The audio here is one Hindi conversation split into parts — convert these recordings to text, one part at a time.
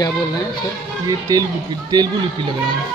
क्या बोल रहे हैं सर? ये तेलुगु तेलुगु लिपि लग रहा है।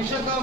Hoşçakal.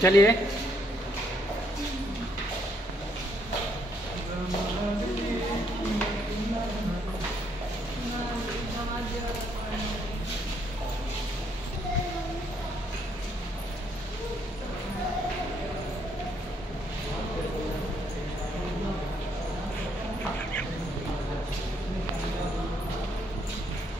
चलिए।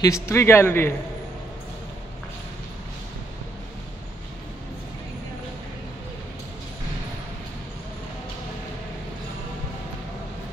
हिस्ट्री गैलरी है।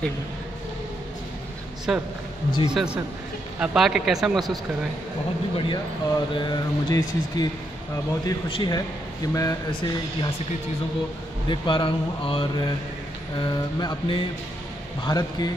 एक सर जी। सर सर आप आके कैसा महसूस कर रहे हैं? बहुत भी बढ़िया और मुझे इस चीज़ की बहुत ही खुशी है कि मैं ऐसे ऐतिहासिक चीज़ों को देख पा रहा हूँ और मैं अपने भारत के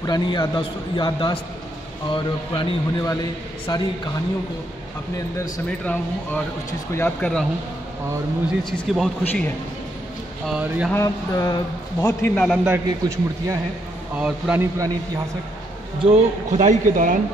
पुरानी याददाश्त याददाश्त और पुरानी होने वाले सारी कहानियों को अपने अंदर समेट रहा हूँ और उस चीज़ को याद कर रहा हूँ और मुझे इस चीज़ की बहुत खुशी है। और यहाँ बहुत ही नालंदा के कुछ मूर्तियाँ हैं और पुरानी पुरानी इतिहासक जो खुदाई के दौरान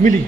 मिली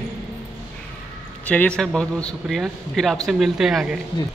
चलिए सर बहुत बहुत शुक्रिया। फिर आपसे मिलते हैं आगे। जी।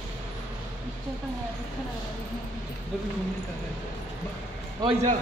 अच्छा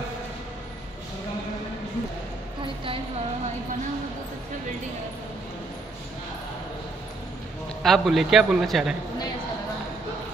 आप बोलिए क्या बोलना चाह रहे हैं?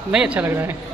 नहीं अच्छा लग रहा है।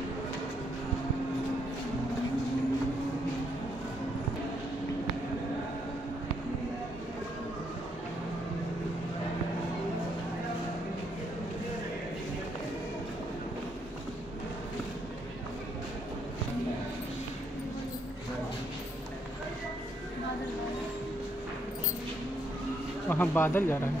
वहाँ बादल जा रहा है।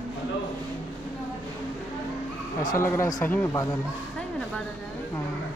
ऐसा लग रहा है सही में बादल है। सही में बादल जा रहा हाँ।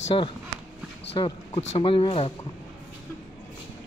सर सर कुछ समझ में आ रहा है आपको?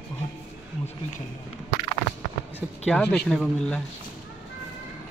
बहुत मुश्किल चल रहा है। सर क्या देखने को मिल रहा है?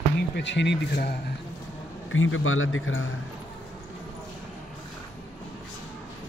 कहीं पे छेनी दिख रहा है कहीं पे बाला दिख रहा है।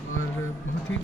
और बहुत ही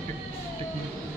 good technique.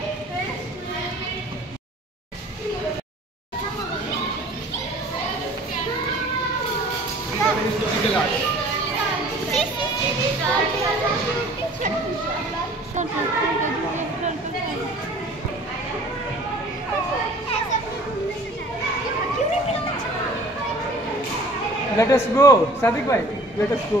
Let us go Sadiq भाई लेट अस गो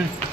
Hmm.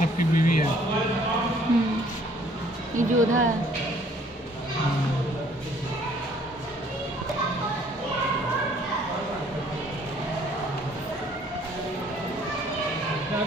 सबकी बीवी है। ये जोधा है।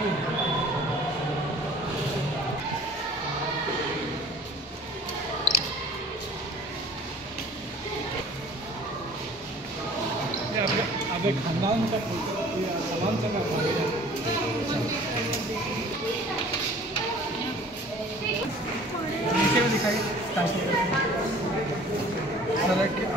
ये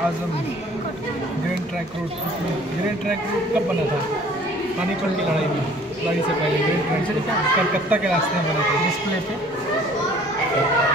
Azam grand track road grand track road कब बना था? पानीपत की लड़ाई में लड़ाई से पहले ग्रैंड ट्रैक रोड। कलकत्ता के रास्ते में बना था। डिस्प्ले पे?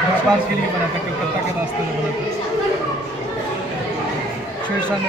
व्यापार के लिए बना था कलकत्ता के रास्ते में बना था।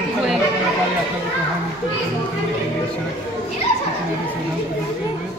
उत्तर में व्यापार यात्रा को करने के लिए सड़क से नाम को जोड़ते हुए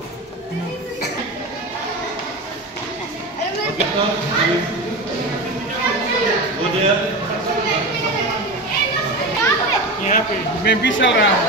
यहाँ पे मैं भी चल रहा हूँ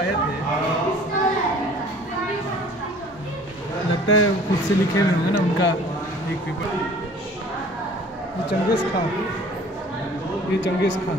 है लगता है खुद से लिखे हुए होंगे ना उनका एक पेपर ये चंगेज़ खान। ये चंगेज़ खान।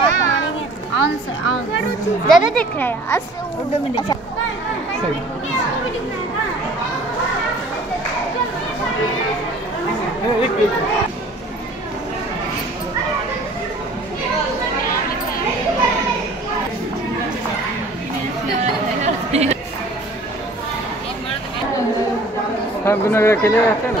हम दोनों अगर अकेले रहते ना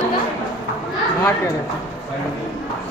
भाग के रहते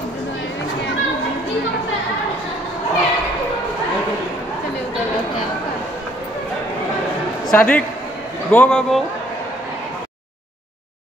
सादिक Go, go, go!